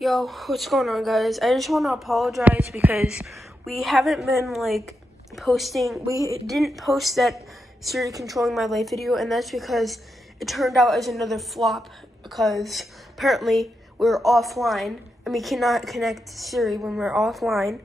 Yo, what's going on, guys? I just want to apologize because we haven't been like posting. We didn't post that Siri controlling my life video, and that's because it turned out as another flop. Because apparently we are offline and we cannot connect to Siri when we're offline,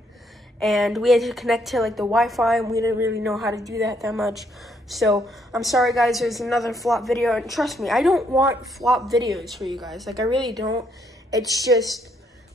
and we had to connect to like the Wi-Fi, and we didn't really know how to do that that much. So I'm sorry, guys. There's another flop video, and trust me, I don't want flop videos for you guys. Like I really don't. It's just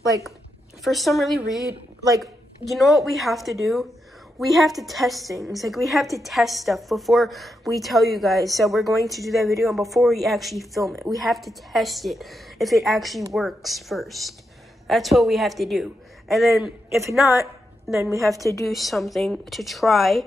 like for some really read like you know what we have to do? We have to test things. Like we have to test stuff before we tell you guys that we're going to do that video and before we actually film it. We have to test it if it actually works first. That's what we have to do. And then if not, then we have to do something to try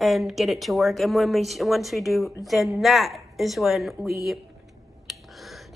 and get it to work. And when we once we do, then that is when we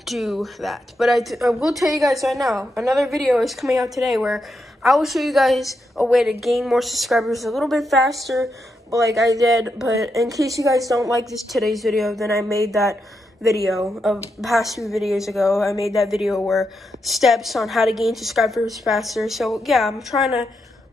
do that. But I, I will tell you guys right now, another video is coming out today where I will show you guys a way to gain more subscribers a little bit faster, like I did. But in case you guys don't like this today's video, then I made that video of past few videos ago. I made that video where steps on how to gain subscribers faster. So yeah, I'm trying to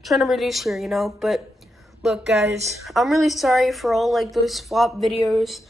trying to reduce here, you know. But look, guys, I'm really sorry for all like those flop videos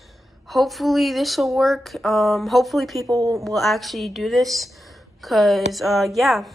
hopefully this will work. Um, hopefully people will actually do this, cause uh, yeah.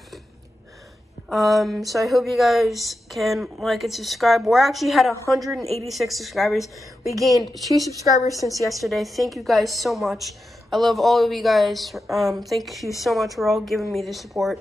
Um, so I hope you guys can like and subscribe. We're actually had 186 subscribers. We gained two subscribers since yesterday. Thank you guys so much. I love all of you guys. Um, thank you so much for all giving me the support.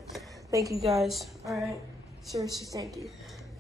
Thank you guys. All right. Seriously, thank you.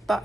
Bye.